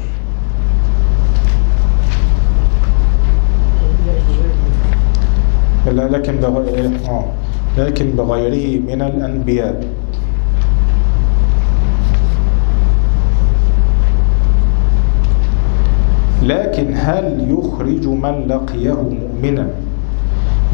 لكن بغير آه لكن بغيره من الأنبياء. لكن هل يخرج من لقيه مؤمنا؟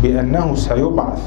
بأنه سيبعث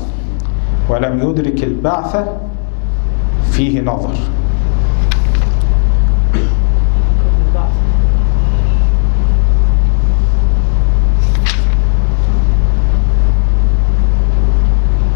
ولم يدرك البعثة فيه نظر.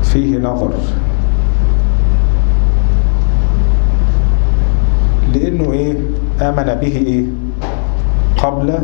فيه نظر. لأنه إيه؟ آمن به إيه؟ قبل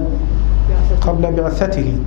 قبل بعثته.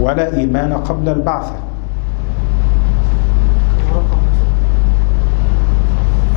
ولا إيمان قبل البعثة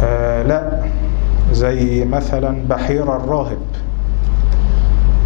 آه لا. زي مثلا بحير الراهب.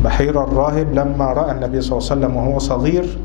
بحير الراهب لما رأى النبي صلى الله عليه وسلم وهو صغير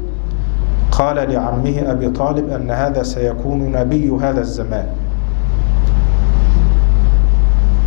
قال لعمه أبي طالب أن هذا سيكون نبي هذا الزمان.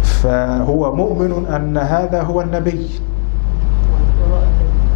فهو مؤمن أن هذا هو النبي.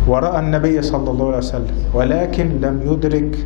ورأى النبي صلى الله عليه وسلم ولكن لم يدرك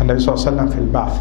النبي صلى الله عليه وسلم في البعث.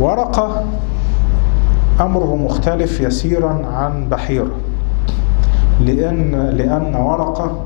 ورقة أمره مختلف يسيرا عن بحيرة لأن لأن ورقة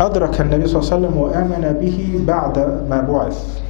أدرك النبي صلى الله عليه وسلم وآمن به بعد ما بعث.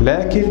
لكن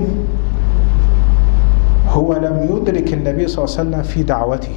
هو لم يدرك النبي صلى الله عليه وسلم في دعوته.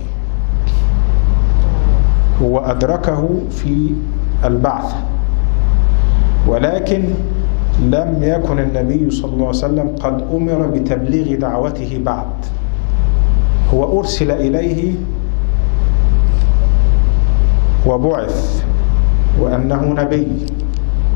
هو أدركه في البعث. ولكن لم يكن النبي صلى الله عليه وسلم قد أمر بتبليغ دعوته بعد. هو أرسل إليه وبعث وأنه نبي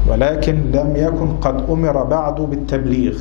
ولكن لم يكن قد أمر بعد بالتبليغ.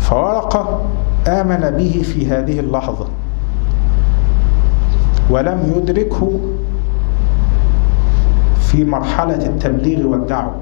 فورقة آمن به في هذه اللحظة ولم يدركه في مرحلة التبليغ والدعوة.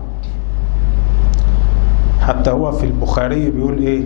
حتى هو في البخاري بيقول إيه؟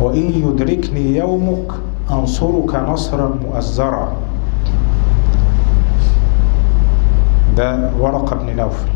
وإن يدركني يومك أنصرك نصرا مؤزرا. ده ورقة بن نوفل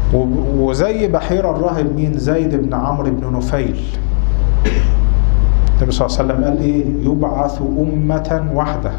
و- وزي بحيرة الراهب مين زيد بن عمرو بن نفيل. النبي صلى الله عليه وسلم قال إيه؟ يبعث أمة واحدة.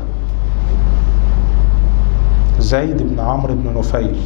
زيد بن عمرو بن نفيل.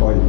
طيب.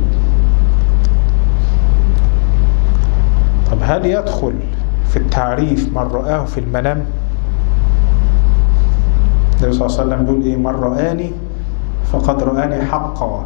طب هل يدخل في التعريف من رآه في المنام. النبي صلى الله عليه وسلم يقول إيه؟ من رآني فقد رآني حقا.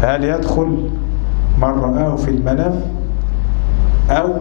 فهل يدخل من رآه في المنام؟ أو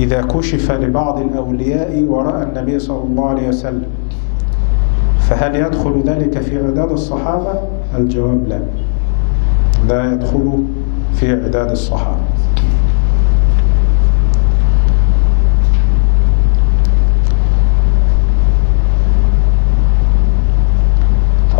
إذا كشف لبعض الأولياء ورأى النبي صلى الله عليه وسلم فهل يدخل ذلك في عداد الصحابة؟ الجواب لا. لا يدخل في عداد الصحابة.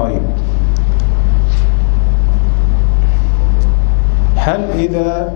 طيب. هل إذا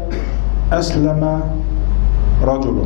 أسلم رجل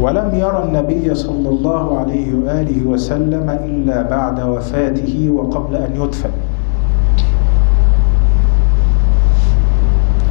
ولم يرى النبي صلى الله عليه وآله وسلم إلا بعد وفاته وقبل أن يدفن؟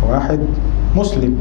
واحد مسلم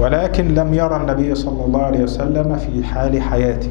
ولكن لم يرى النبي صلى الله عليه وسلم في حال حياته.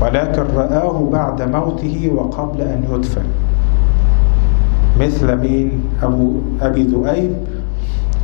ولكن رآه بعد موته وقبل أن يدفن. مثل مين؟ أبو أبي ذؤيب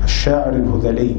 الشاعر الهذلي.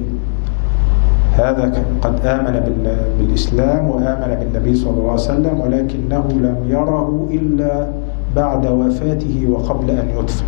هذا قد آمن بال- بالإسلام وآمن بالنبي صلى الله عليه وسلم ولكنه لم يره إلا بعد وفاته وقبل أن يدفن.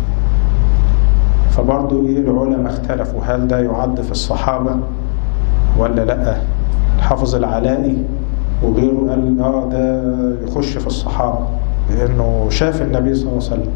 فبرضه إيه العلماء اختلفوا هل ده يعد في الصحابة ولا لأ؟ الحافظ العلائي وغيره قال آه ده يخش في الصحابة لأنه شاف النبي صلى الله عليه وسلم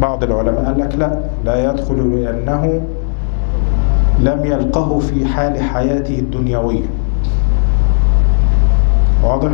بعض العلماء قال لك لا لا يدخل لأنه لم يلقه في حال حياته الدنيوية واضح؟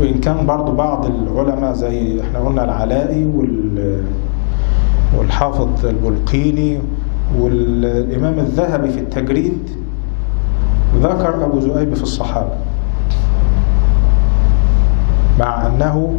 وإن كان برضو بعض العلماء زي إحنا قلنا العلائي وال والحافظ البلقيني والإمام الذهبي في التجريد ذكر أبو ذؤيب في الصحابة مع أنه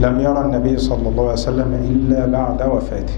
لم يرى النبي صلى الله عليه وسلم إلا بعد وفاته.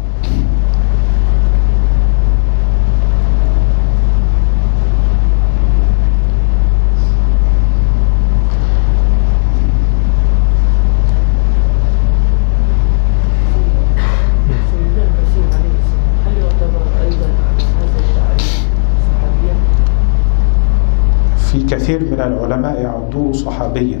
كثير من العلماء يعدوه صحابيا.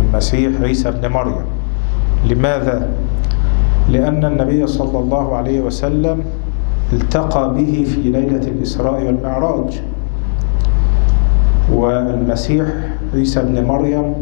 المسيح عيسى ابن مريم. لماذا؟ لأن النبي صلى الله عليه وسلم التقى به في ليلة الإسراء والمعراج. والمسيح عيسى ابن مريم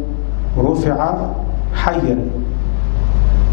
رفع حيا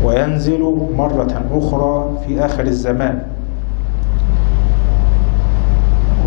وينزل مرة أخرى في آخر الزمان.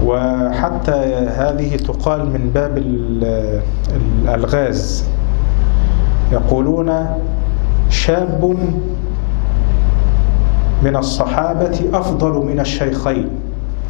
وحتى هذه تقال من باب ال- الألغاز يقولون شاب من الصحابة أفضل من الشيخين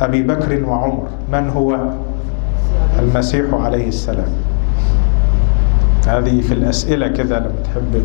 أبي بكر وعمر. من هو؟ المسيح عليه السلام. هذه في الأسئلة كذا لما تحب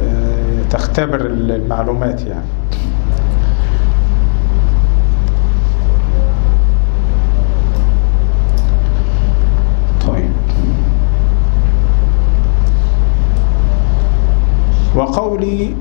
آه، تختبر المعلومات يعني طيب وقولي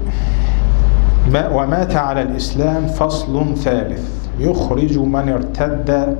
ما ومات على الإسلام فصل ثالث. يخرج من ارتد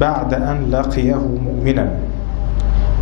بعد أن لقيه مؤمنا.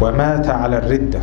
ومات على الردة.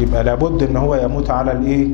يبقى لابد إن هو يموت على الإيه؟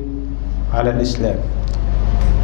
على الإسلام.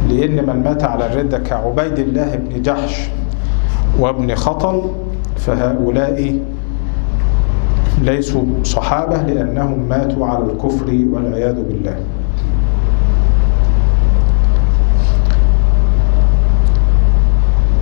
لأن من مات على الردة كعبيد الله بن جحش وابن خطل فهؤلاء ليسوا صحابة لأنهم ماتوا على الكفر والعياذ بالله.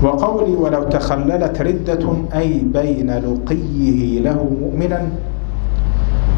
وقولي ولو تخللت ردة أي بين لقيه له مؤمنا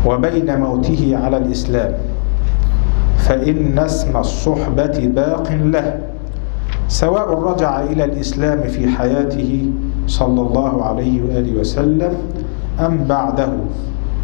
وبين موته على الإسلام فإن اسم الصحبة باق له سواء رجع إلى الإسلام في حياته صلى الله عليه وآله وسلم أم بعده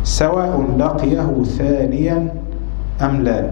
سواء لقيه ثانيا أم لا.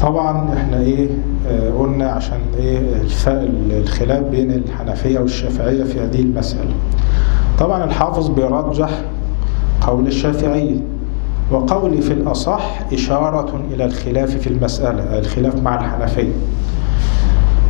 طبعا إحنا إيه آه قلنا عشان إيه الخلاف بين الحنفية والشافعية في هذه المسألة. طبعا الحافظ بيرجح قول الشافعية وقولي في الأصح إشارة إلى الخلاف في المسألة الخلاف مع الحنفية.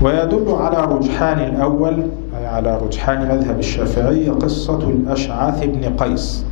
ويدل على رجحان الأول أي على رجحان مذهب الشافعية قصة الأشعث بن قيس.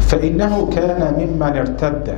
فإنه كان ممن ارتد.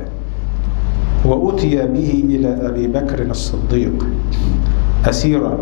وأتي به إلى أبي بكر الصديق. أسيرا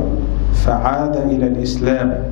فعاد إلى الإسلام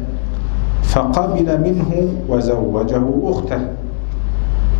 فقبل منه وزوجه أخته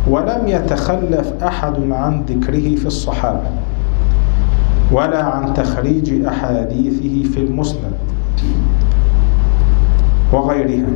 ولم يتخلف أحد عن ذكره في الصحابة ولا عن تخريج أحاديثه في المسند وغيرها.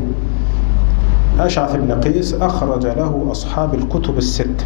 أشعث بن قيس أخرج له أصحاب الكتب الستة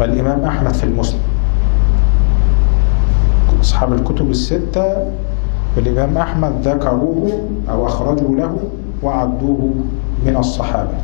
والإمام أحمد في المسند. أصحاب الكتب الستة والإمام أحمد ذكروه أو أخرجوا له وعدوه من الصحابة.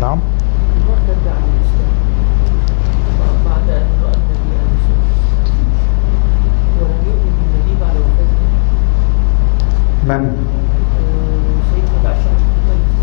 نعم المرتد عن الإسلام بعد أن رأى النبي عليه الصلاة والسلام ولم يؤمن بالنبي بعد وفاته من آه، سيدنا الأشعث بن قيس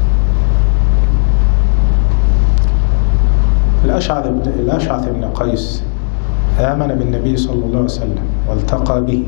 الأشعث بن الأشعث بن قيس آمن بالنبي صلى الله عليه وسلم والتقى به.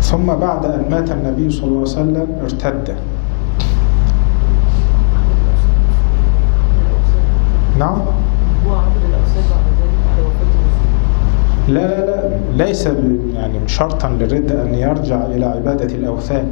ثم بعد أن مات النبي صلى الله عليه وسلم ارتد. نعم؟ لا لا لا ليس يعني شرطا للردة أن يرجع إلى عبادة الأوثان.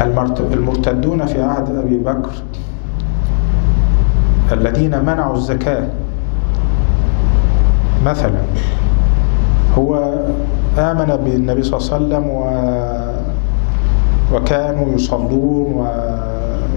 فالمرتدون في عهد أبي بكر الذين منعوا الزكاة. مثلا هو آمن بالنبي صلى الله عليه وسلم و وكانوا يصلون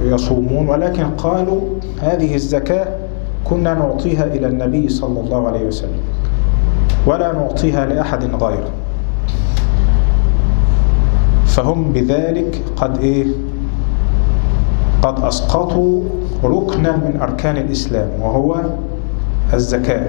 ويصومون ولكن قالوا هذه الزكاة كنا نعطيها إلى النبي صلى الله عليه وسلم ولا نعطيها لأحد غيره. فهم بذلك قد إيه؟ قد أسقطوا ركنا من أركان الإسلام وهو الزكاة.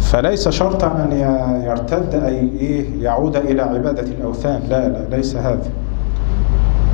فليس شرطا أن يرتد أي إيه؟ يعود إلى عبادة الأوثان. لا لا ليس هذا.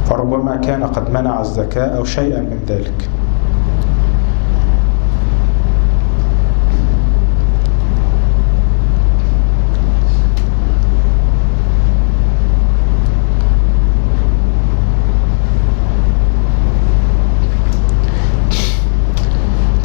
فربما كان قد منع الزكاة أو شيئا من ذلك.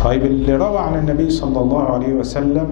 طيب اللي روى عن النبي صلى الله عليه وسلم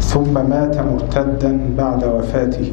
ثم مات مرتدا بعد وفاته.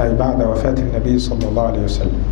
أي بعد وفاة النبي صلى الله عليه وسلم.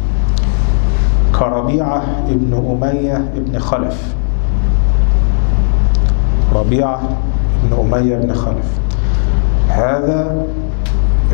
كربيعة ابن أمية ابن خلف. ربيعة ابن أمية ابن خلف. هذا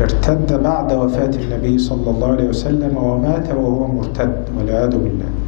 ارتد بعد وفاة النبي صلى الله عليه وسلم ومات وهو مرتد والعياذ بالله.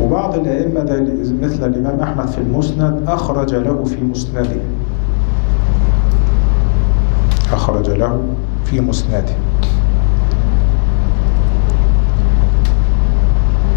وبعض الأئمة مثل الإمام أحمد في المسند أخرج له في مسنده. أخرج له في مسنده.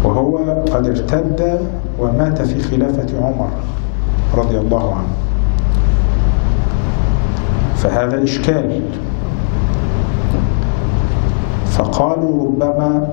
وهو قد ارتد ومات في خلافة عمر رضي الله عنه. فهذا إشكال. فقالوا ربما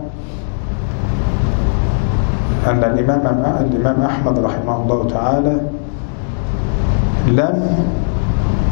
أن الإمام الإمام أحمد رحمه الله تعالى لم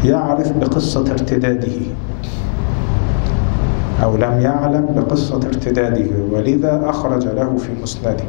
يعرف بقصة ارتداده أو لم يعلم بقصة ارتداده ولذا أخرج له في مسنده.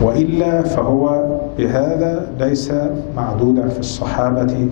وإلا فهو بهذا ليس معدودا في الصحابة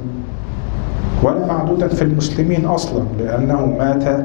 ولا معدودا في المسلمين أصلا لأنه مات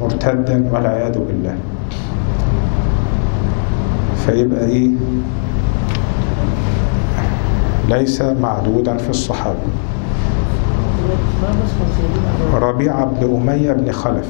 مرتدا والعياذ بالله. فيبقى إيه؟ ليس معدودا في الصحابة. ربيعة بن أمية بن خلف.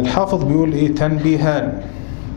الحافظ بيقول إيه؟ تنبيهان.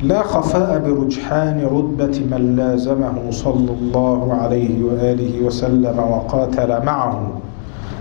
لا خفاء برجحان رتبة من لازمه صلى الله عليه وآله وسلم وقاتل معه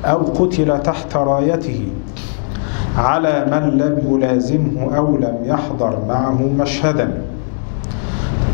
أو قتل تحت رايته على من لم يلازمه أو لم يحضر معه مشهدا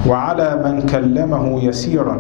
وعلى من كلمه يسيرا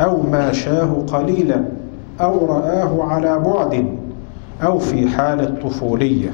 أو ماشاه قليلا أو رآه على بعد أو في حال الطفولية.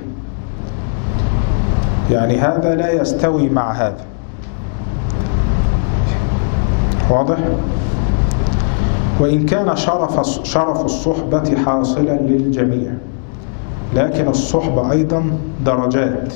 يعني هذا لا يستوي مع هذا. واضح؟ وإن كان شرف شرف الصحبة حاصلا للجميع لكن الصحبة أيضا درجات.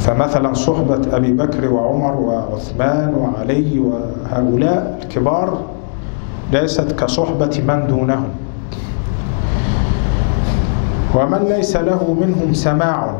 فمثلا صحبة أبي بكر وعمر وعثمان وعلي وهؤلاء الكبار ليست كصحبة من دونهم. ومن ليس له منهم سماع.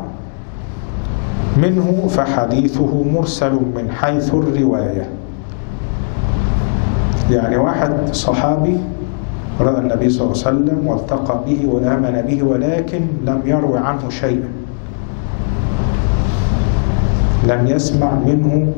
منه فحديثه مرسل من حيث الرواية. يعني واحد صحابي رأى النبي صلى الله عليه وسلم والتقى به وآمن به ولكن لم يروي عنه شيئا. لم يسمع منه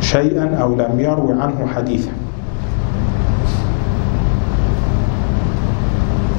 شيئا أو لم يروي عنه حديثا.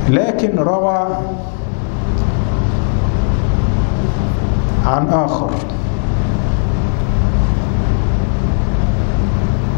لكن روى عن آخر.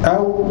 أو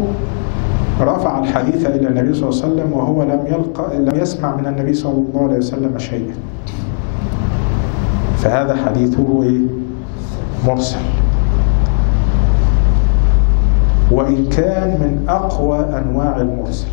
رفع الحديث إلى النبي صلى الله عليه وسلم وهو لم يلقى لم يسمع من النبي صلى الله عليه وسلم شيئا. فهذا حديثه إيه؟ مرسل. وإن كان من أقوى أنواع المرسل.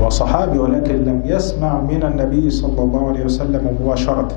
هو صحابي ولكن لم يسمع من النبي صلى الله عليه وسلم مباشرة.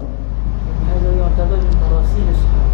هذا يعتبر من مراسيل الصحابة.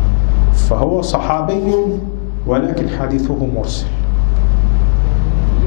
فهو صحابي ولكن حديثه مرسل.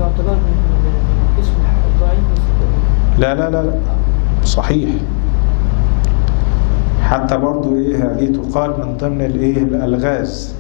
يعتبر من الضعيف لا لا لا. صحيح. حتى برضو إيه هذه تقال من ضمن الإيه الألغاز.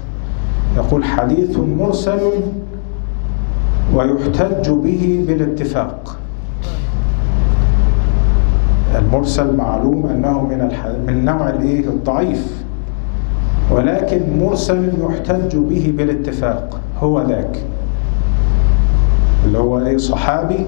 يقول حديث مرسل ويحتج به بالاتفاق. المرسل معلوم أنه من الح... من نوع الإيه؟ الضعيف. ولكن مرسل يحتج به بالاتفاق. هو ذاك. اللي هو إيه؟ صحابي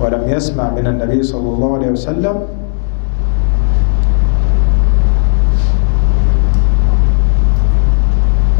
ولم يسمع من النبي صلى الله عليه وسلم.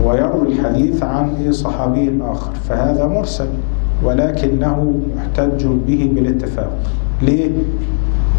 ويروي الحديث عن إيه؟ صحابي آخر. فهذا مرسل. ولكنه يحتج به بالاتفاق. ليه؟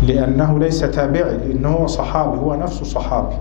لأنه ليس تابعي لأنه هو صحابي هو نفسه صحابي.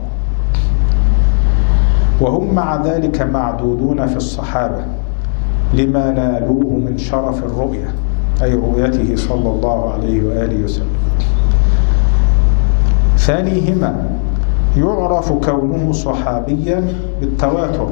وهم مع ذلك معدودون في الصحابة لما نالوه من شرف الرؤية أي رؤيته صلى الله عليه وآله وسلم. ثانيهما يعرف كونه صحابيا بالتواتر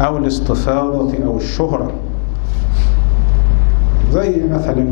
أو الاستفاضة أو الشهرة. زي مثلا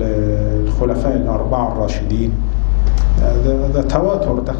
الخلفاء الأربعة الراشدين. ده, ده تواتر ده.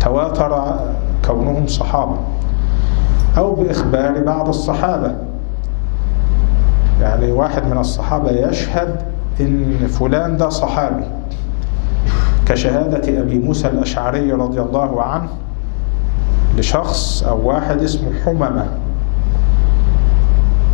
تواتر كونهم صحابة. أو بإخبار بعض الصحابة. يعني واحد من الصحابة يشهد إن فلان ده صحابي. كشهادة أبي موسى الأشعري رضي الله عنه لشخص أو واحد اسمه حممة.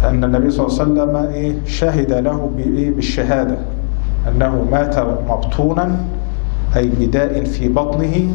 أن النبي صلى الله عليه وسلم إيه شهد له بإيه بالشهادة. أنه مات مبطونا أي بداء في بطنه.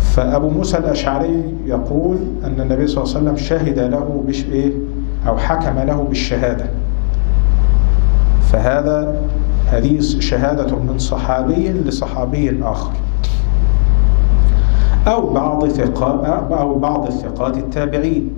فأبو موسى الأشعري يقول أن النبي صلى الله عليه وسلم شهد له بش إيه أو حكم له بالشهادة. فهذا هذه شهادة من صحابي لصحابي آخر. أو بعض ثقات أو بعض الثقات التابعين.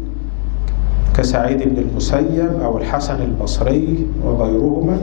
كسعيد بن المسيب أو الحسن البصري وغيرهما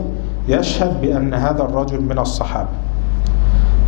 يشهد بأن هذا الرجل من الصحابة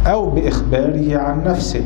أو بإخباره عن نفسه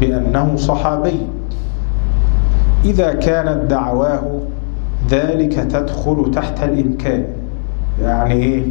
بأنه صحابي إذا كانت دعواه ذلك تدخل تحت الإمكان يعني إيه؟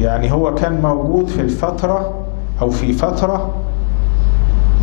يعني هو كان موجود في الفترة أو في فترة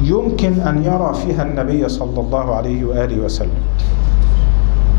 يمكن أن يرى فيها النبي صلى الله عليه وآله وسلم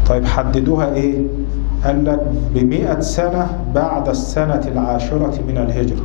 طيب حددوها إيه؟ قال لك بمئة سنة بعد السنة العاشرة من الهجرة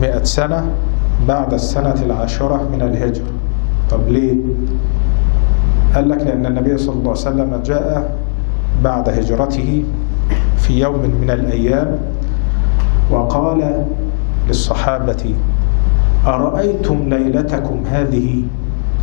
مئة سنة بعد السنة العاشرة من الهجرة طب ليه؟ قال لك لأن النبي صلى الله عليه وسلم جاء بعد هجرته في يوم من الأيام وقال للصحابة أرأيتم ليلتكم هذه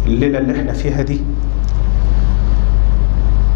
الليلة اللي إحنا فيها دي؟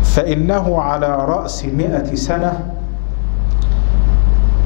فإنه على رأس مئة سنة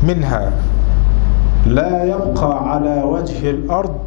منها لا يبقى على وجه الأرض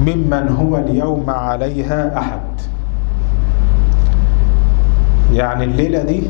ممن هو اليوم عليها أحد. يعني الليلة دي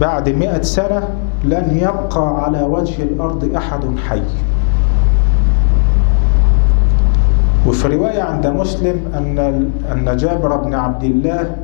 بعد مئة سنة لن يبقى على وجه الأرض أحد حي. وفي رواية عند مسلم أن أن جابر بن عبد الله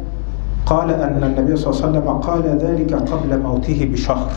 قال أن النبي صلى الله عليه وسلم قال ذلك قبل موته بشهر.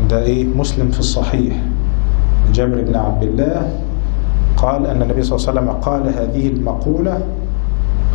عند إيه؟ مسلم في الصحيح. جابر بن عبد الله قال أن النبي صلى الله عليه وسلم قال هذه المقولة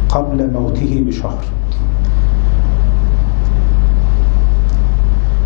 قبل موته بشهر.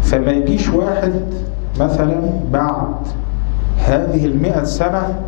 فما يجيش واحد مثلا بعد هذه المئة سنة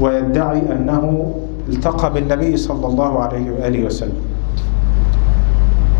ويدعي أنه التقى بالنبي صلى الله عليه وآله وسلم.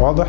واضح؟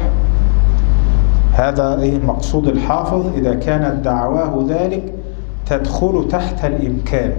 هذا إيه مقصود الحافظ؟ إذا كانت دعواه ذلك تدخل تحت الإمكان.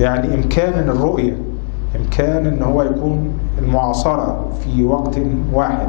يعني إمكان الرؤية إمكان أن هو يكون المعاصرة في وقت واحد.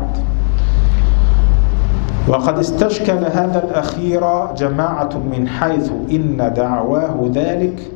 وقد استشكل هذا الأخير جماعة من حيث إن دعواه ذلك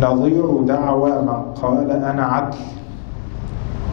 نظير دعوى من قال أنا عدل.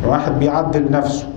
واحد بيعدل نفسه.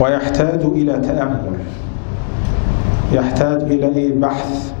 ويحتاج إلى تأمل. يحتاج إلى إيه؟ بحث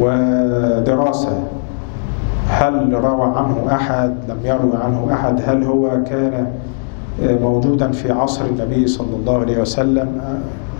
ودراسة. هل روى عنه أحد؟ لم يروي عنه أحد. هل هو كان موجودا في عصر النبي صلى الله عليه وسلم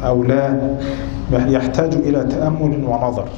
أو لا يحتاج إلى تأمل ونظر.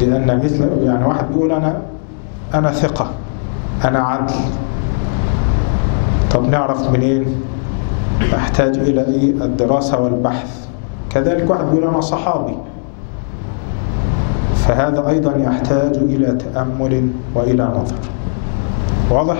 لأن مثل يعني واحد بيقول أنا أنا ثقة أنا عدل. طب نعرف منين؟ نحتاج إلى إيه؟ الدراسة والبحث. كذلك واحد يقول أنا صحابي. فهذا أيضا يحتاج إلى تأمل وإلى نظر. واضح؟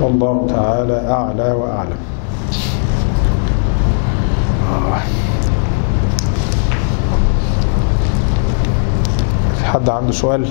والله تعالى أعلى وأعلم. في حد عنده سؤال؟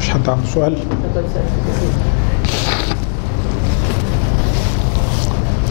مش حد عنده سؤال؟ لقد سألت كثير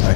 طيب،